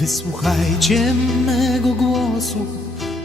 Wysłuchajcie mego głosu,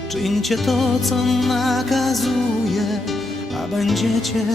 czyńcie to, co nakazuję, a będziecie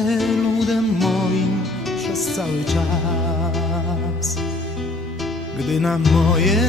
ludem moim przez cały czas. Gdy na moje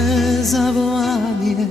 zawołanie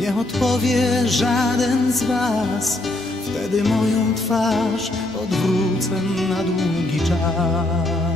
nie odpowie żaden z was, wtedy moją twarz odwrócę na długi czas.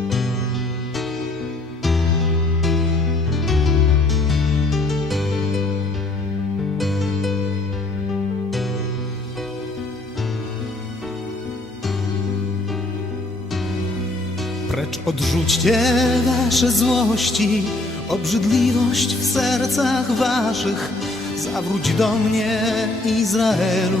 Precz odrzućcie wasze złości, obrzydliwość w sercach waszych. Zawróć do mnie, Izraelu,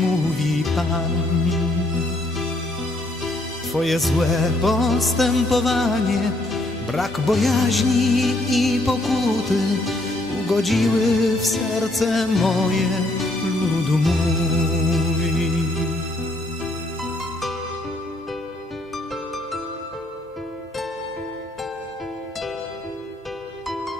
mówi Pan. Twoje złe postępowanie, brak bojaźni i pokuty ugodziły w serce moje, ludu mój.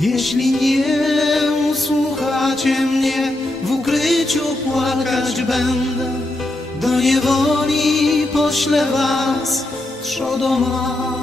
Jeśli nie usłuchacie mnie, w ukryciu płakać będę. Do niewoli poślę was trzodoma.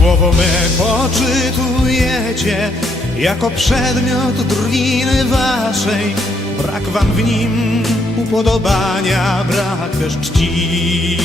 Słowo me poczytujecie jako przedmiot drwiny waszej. Brak wam w nim upodobania, brak też czci.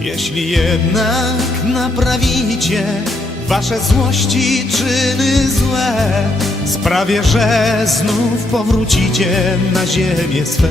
Jeśli jednak naprawicie wasze złości czyny złe, sprawię, że znów powrócicie na ziemię swe.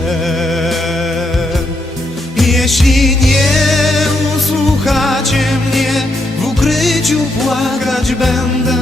Jeśli nie usłuchacie mnie, w ukryciu płakać będę,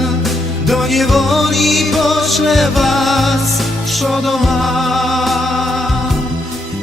do niewoli poślę was trzodoma.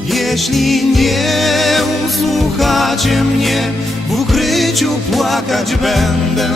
Jeśli nie usłuchacie mnie, w ukryciu płakać będę,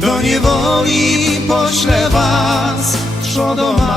do niewoli poślę was trzodoma.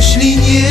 Jeśli nie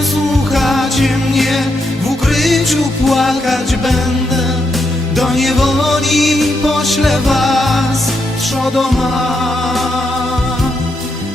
usłuchacie mnie, w ukryciu płakać będę, do niewoli poślę was trzodoma.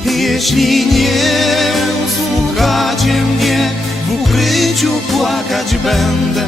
Jeśli nie usłuchacie mnie, w ukryciu płakać będę,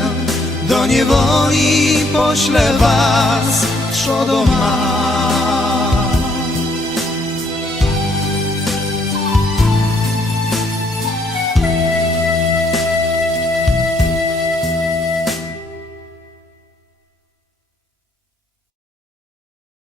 do niewoli poślę was trzodoma.